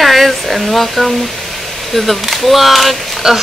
guys and welcome to the vlog. Ugh.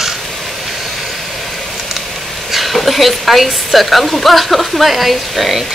There's ice stuck on the bottom of my ice tray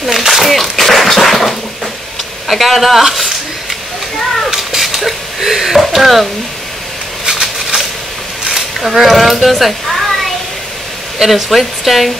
and I can't I got it off. um I forgot what I was gonna say. It is Wednesday.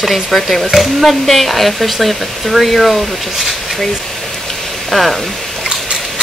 Ginny's birthday was Monday. I officially have a three-year-old, which is crazy. Um,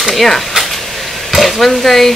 but yeah, it's Wednesday.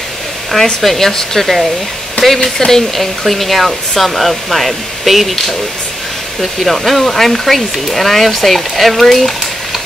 I spent yesterday babysitting and cleaning out some of my baby coats. Because if you don't know, I'm crazy. And I have saved every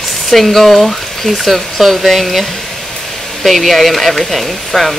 single piece of clothing, baby item, everything from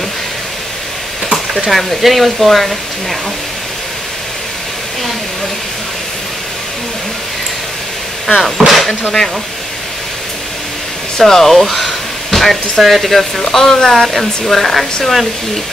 the time that Ginny was born to now. Um, until now. So, I decided to go through all of that and see what I actually wanted to keep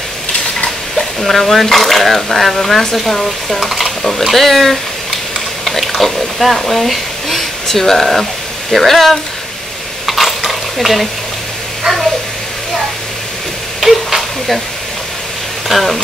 and what I wanted to get rid of. I have a massive pile of stuff over there, like over that way, to uh, get rid of. Here, Ginny. Here. Um,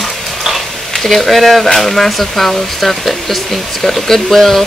to get rid of, I have a massive pile of stuff that just needs to go to Goodwill.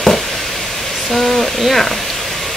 So, yeah.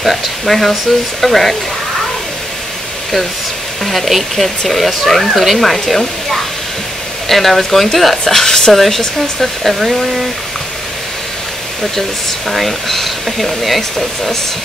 But my house is a wreck because I had eight kids here yesterday, including my two. And I was going through that stuff. So there's just kind of stuff everywhere. Which is fine. I hate when the ice does this.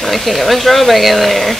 I can't get my straw bag in there.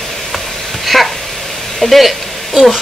Ha! I did it! Ooh.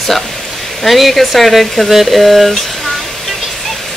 So, I need to get started because it is...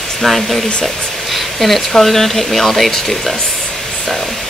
It's 9.36. And it's probably going to take me all day to do this. So...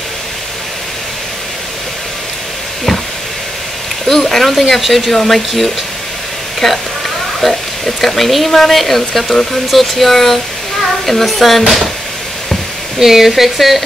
Ooh, I don't think I've showed you all my cute cup. But it's got my name on it and it's got the Rapunzel tiara and the sun. You need to fix it?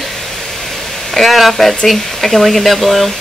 I got it off Etsy. I can link it down below.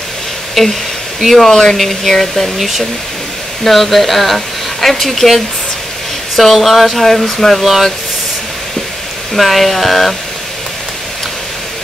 If you all are new here, then you should know that uh, I have two kids. So a lot of times my vlogs, my uh,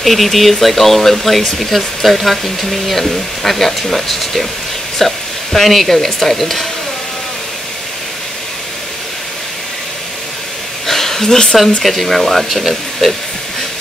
ADD is like all over the place because they're talking to me and I've got too much to do. But I need to go get started. the sun's catching my watch and it's, it's,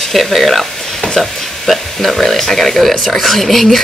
she can't figure it out. So, but no really, I gotta go get started cleaning.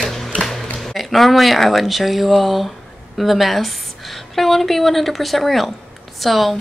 normally I wouldn't show you all the mess, but I want to be 100% real. So,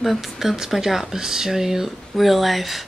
that's, that's my job, is to show you real life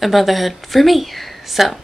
and motherhood for me. So,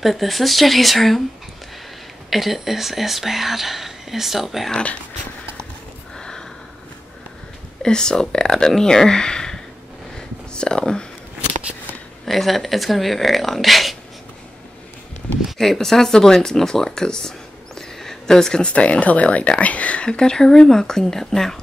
but this is Ginny's room. It is is bad. It's so bad. It's so bad in here. So, like I said, it's gonna be a very long day. Okay, besides the balloons on the floor, because those can stay until they like die. I've got her room all cleaned up now.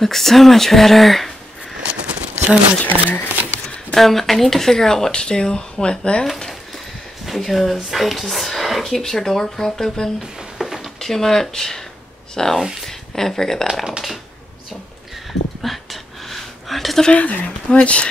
Looks so much better. So much better. Um, I need to figure out what to do with that because it just keeps her door propped open too much. So I gotta figure that out. So but onto the bathroom which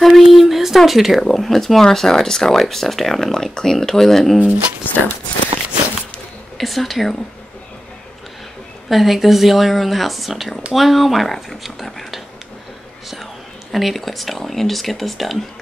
I mean it's not too terrible. It's more so I just gotta wipe stuff down and like clean the toilet and stuff. So it's not terrible. But I think this is the only room in the house that's not terrible. Well my bathroom's not that bad. So I need to quit stalling and just get this done.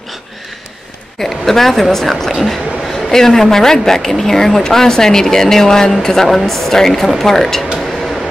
Okay, the bathroom is now clean. I even have my rug back in here, which honestly I need to get a new one because that one's starting to come apart.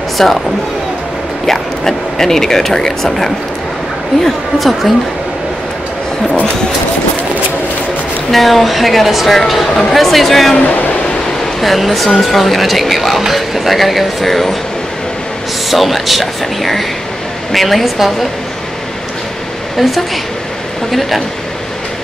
So, yeah, I, I need to go to Target sometime. But yeah, it's all clean. So, now I gotta start on Presley's room, and this one's probably gonna take me a while because I gotta go through so much stuff in here. Mainly his closet, but it's okay. I'll get it done.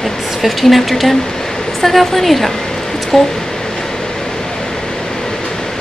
It's 15 after 10. I still got plenty of time. It's cool.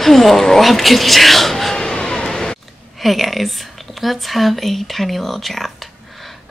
I'm a little overwhelmed, can you tell? Hey guys, let's have a tiny little chat.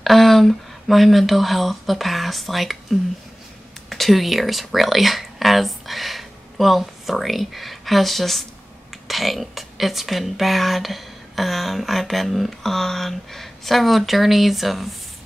Um, my mental health the past like mm, two years really has, well, three, has just tanked. It's been bad. Um, I've been on several journeys of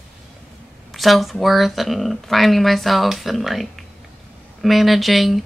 self-worth and finding myself and like managing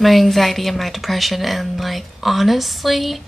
my anxiety and my depression and like honestly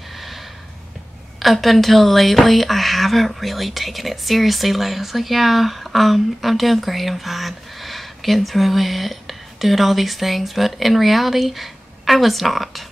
up until lately I haven't really taken it seriously. Like I was like yeah um I'm doing great I'm fine I'm getting through it doing all these things but in reality I was not.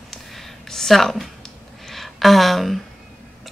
So um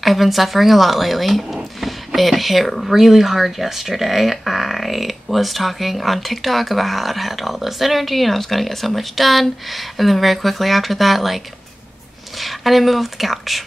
I've been suffering a lot lately. It hit really hard yesterday. I was talking on TikTok about how I had all this energy and I was going to get so much done. And then very quickly after that, like, I didn't move off the couch.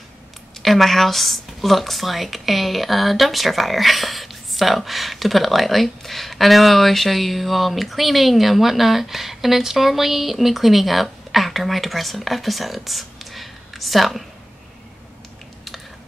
And my house looks like a uh, dumpster fire. so, to put it lightly. I know I always show you all me cleaning and whatnot. And it's normally me cleaning up after my depressive episodes. So,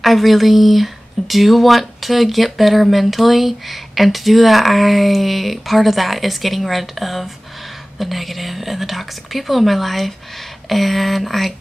I really do want to get better mentally and to do that I part of that is getting rid of the negative and the toxic people in my life and I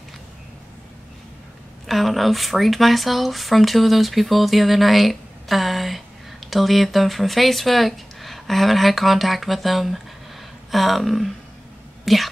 I don't know freed myself from two of those people the other night. I deleted them from Facebook. I haven't had contact with them. Um yeah.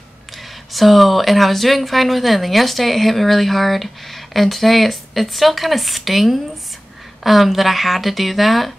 So and I was doing fine with it and then yesterday it hit me really hard and today it's it still kind of stings um, that I had to do that.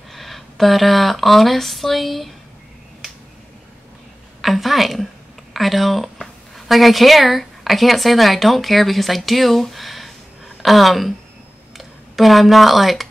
But uh, honestly, I'm fine. I don't, like I care. I can't say that I don't care because I do. Um, but I'm not like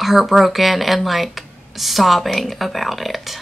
heartbroken and like sobbing about it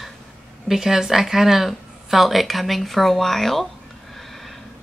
because I kind of felt it coming for a while.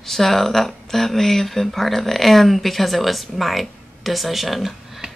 So that that may have been part of it and because it was my decision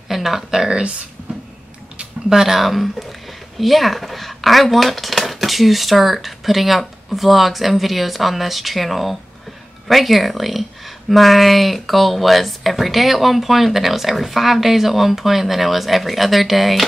and not theirs. But um yeah, I want to start putting up vlogs and videos on this channel regularly. My goal was every day at one point, then it was every five days at one point, then it was every other day,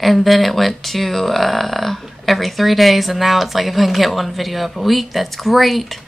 and then it went to uh, every three days, and now it's like if I can get one video up a week, that's great.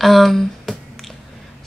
Um,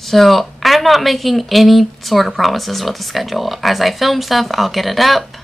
so I'm not making any sort of promises with the schedule. As I film stuff, I'll get it up.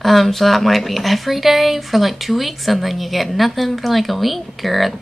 Um, so that might be every day for like two weeks and then you get nothing for like a week or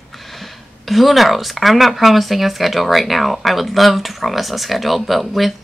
who knows. I'm not promising a schedule right now. I would love to promise a schedule, but with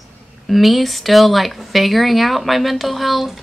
me still like figuring out my mental health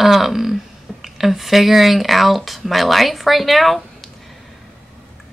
um, and figuring out my life right now,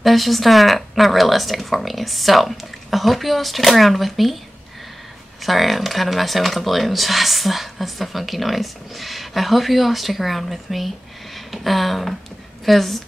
that's just not, not realistic for me. So I hope you all stick around with me. Sorry, I'm kind of messing with the balloons. That's the, that's the funky noise. I hope you all stick around with me. Because um,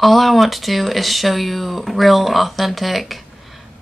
all I want to do is show you real, authentic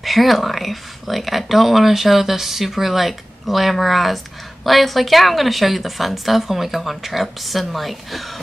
parent life. Like, I don't want to show the super, like, glamorized life. Like, yeah, I'm going to show you the fun stuff when we go on trips and, like,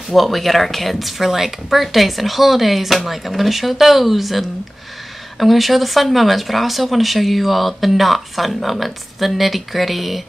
what we get our kids for, like, birthdays and holidays. And, like, I'm going to show those and I'm going to show the fun moments, but I also want to show you all the not fun moments, the nitty gritty,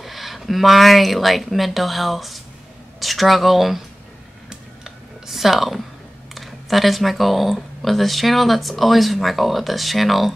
my like mental health struggle. So that is my goal with this channel. That's always my goal with this channel.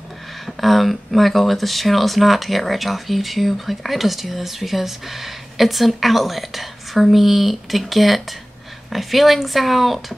Um, my goal with this channel is not to get rich off YouTube. Like I just do this because it's an outlet for me to get my feelings out,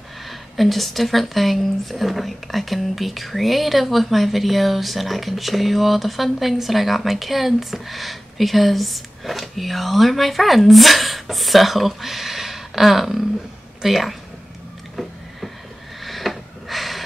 and just different things and like I can be creative with my videos and I can show you all the fun things that I got my kids because y'all are my friends. So um but yeah.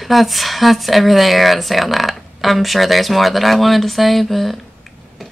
That's that's everything I gotta say on that. I'm sure there's more that I wanted to say but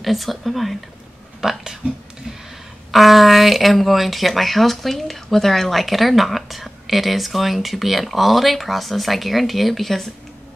it slipped my mind. But I am going to get my house cleaned whether I like it or not it is going to be an all-day process, I guarantee it, because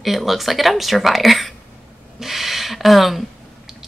it looks like a dumpster fire. um,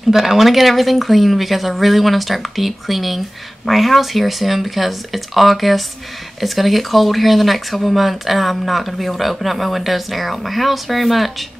but I want to get everything clean because I really want to start deep cleaning my house here soon because it's August. It's going to get cold here in the next couple months and I'm not going to be able to open up my windows and air out my house very much.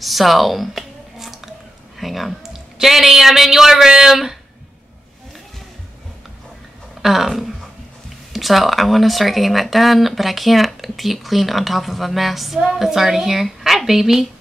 So, hang on. Ginny, I'm in your room! Um, so I want to start getting that done, but I can't deep clean on top of a mess that's already here. Hi, baby.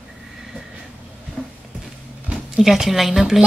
You got your Lena bloom?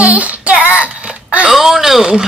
Oh, no.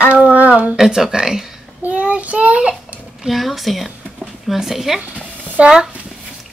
Um, it's okay. You see it? Yeah, I'll see it. You want to sit here? Yeah.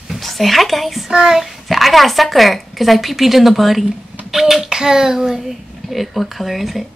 Just say hi, guys. Hi. Say, I got a sucker because I pee-peed in the body. Green color. It, what color is it?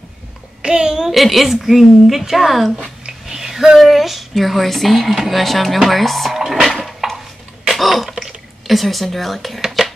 Green It is green. Good job. Horse. Your horsey. You gonna show him your horse? Oh, it's her Cinderella carriage.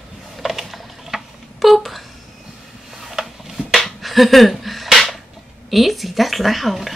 Boop. Easy. That's loud.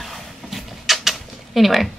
Anyway,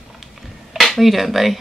what are you doing, buddy?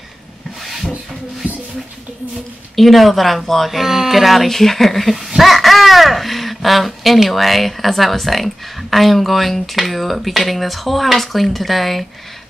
You know that I'm vlogging. Get out of here. Uh-uh. Um, anyway, as I was saying, I am going to be getting this whole house clean today.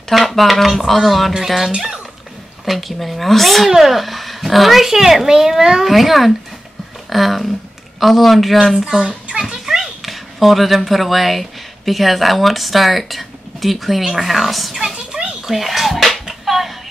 Top, bottom, all the laundry done. Thank you, Minnie Mouse. Um, Push it, Mimo. hang on. Um, all the laundry done, fol- 23. folded and put away because I want to start deep cleaning my house. 23. Quit.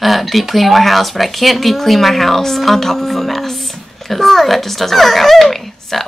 Uh, deep cleaning my house, but I can't deep clean my house on top of a mess because that just doesn't work out for me. So,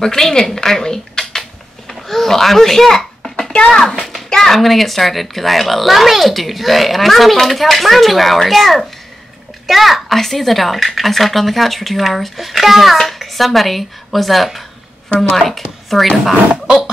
we're cleaning, aren't we? Well, I'm Push cleaning. Stop. I'm gonna get started because I have a lot Mommy. to do today, and I Mommy. slept on the couch Mommy. for two hours. Stop. Stop. I see the dog. I slept on the couch for two hours Dog. because somebody was up from like three to five. Oh,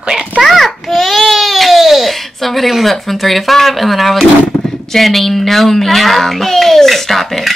quit! Puppy. Somebody was up from three to five, and then I was up. Ginny, no ma'am. Stop it.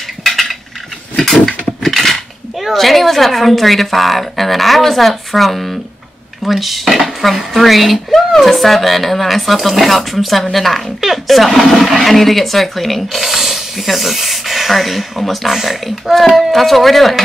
You Ginny was up from three to five, and then I was up from when she, from three to seven, and then I slept on the couch from seven to nine. So I need to get started cleaning because it's already almost nine thirty. That's what we're doing.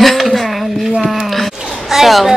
so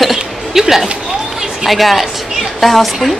you play. I got the house clean.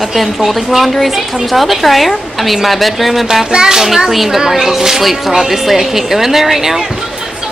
I've been folding laundry as it comes out of the dryer. I mean, my bedroom and bathroom still need clean, but Michael's asleep, so obviously I can't go in there right now.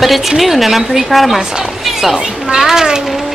But it's noon, and I'm pretty proud of myself. So Mine.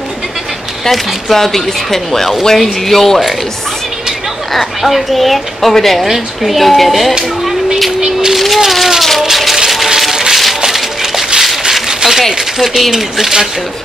That's Bubby's pinwheel. Where's yours? Uh, oh dear. Over there. Can you go get it? No. Okay, quit being destructive.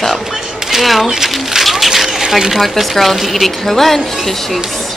So, now, I can talk this girl into eating her lunch, because she's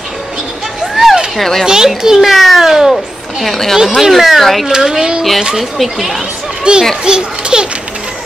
apparently on a Mickey Mouse. apparently on a hunger Mouse, strike. Mommy. Yes, it's Mickey Mouse. Tick, tick,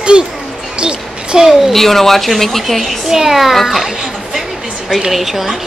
tick, tick, tick. Do you want to watch your Mickey cakes? Yeah. Okay. Are you going to eat your lunch?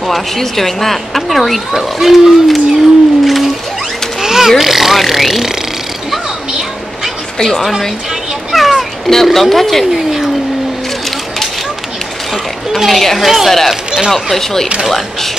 Well, while she's doing that, I'm going to read for a little bit. You're ornery. Are you ornery? No, don't touch it. Okay, I'm gonna get her set up and hopefully she'll eat her lunch.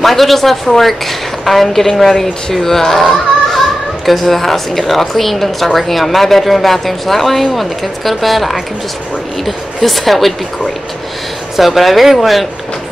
Michael just left for work. I'm getting ready to uh, go through the house and get it all cleaned and start working on my bedroom and bathroom so that way when the kids go to bed I can just read because that would be great. So, but I very want,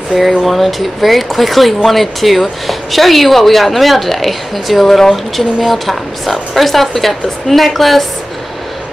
very wanted to, very quickly wanted to show you what we got in the mail today. Let's do a little Ginny mail time. So, first off, we got this necklace.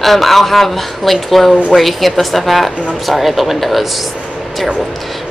Um, I'll have linked below where you can get this stuff at, and I'm sorry the window is terrible.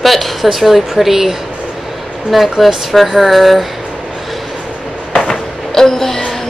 But this really pretty necklace for her. And then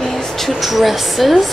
these two dresses.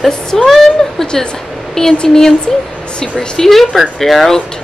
This one, which is Fancy Nancy. Super, super cute.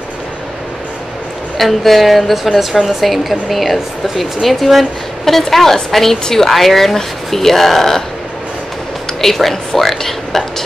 And then this one is from the same company as the Fancy Nancy one, but it's Alice. I need to iron the uh, apron for it, but,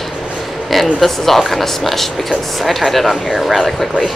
and this is all kind of smushed because I tied it on here rather quickly.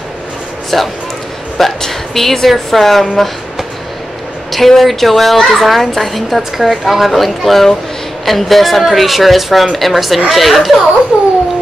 So, but these are from Taylor Joelle Designs. I think that's correct. I'll have it linked below. And this I'm pretty sure is from Emerson Jade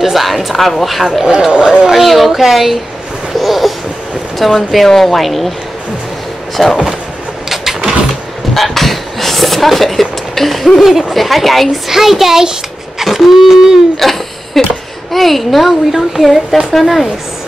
Designs. I will have it linked below. Are you okay? Someone's being a little whiny. So, uh, stop it. Say hi, guys. Hi guys. hey, no, we don't hit. That's not nice.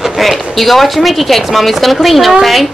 Alright, you go watch your Mickey cakes. Mommy's gonna clean, okay?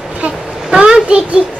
I want Dicky.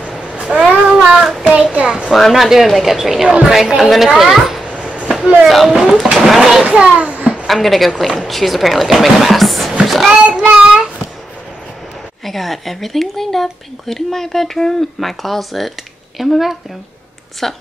Well, I'm not doing makeups right now, okay? I'm gonna clean. Mine. I'm gonna, go clean. She's apparently gonna make a mess. So. I got everything cleaned up, including my bedroom, my closet, and my bathroom. So, I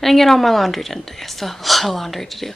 didn't get all my laundry done today. I still have a lot of laundry to do.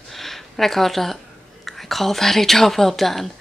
But I called that, I that a job well done.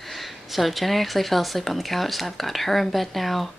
So Ginny actually fell asleep on the couch, so I've got her in bed now.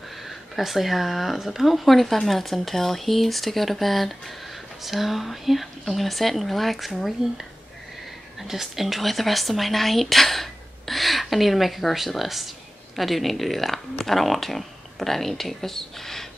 Presley has about 45 minutes until he's to go to bed. So, yeah, I'm gonna sit and relax and read. and just enjoy the rest of my night. I need to make a grocery list. I do need to do that. I don't want to, but I need to because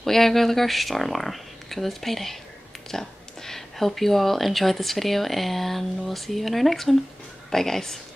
we gotta go to the grocery store tomorrow because it's payday. So, hope you all enjoyed this video and we'll see you in our next one. Bye guys.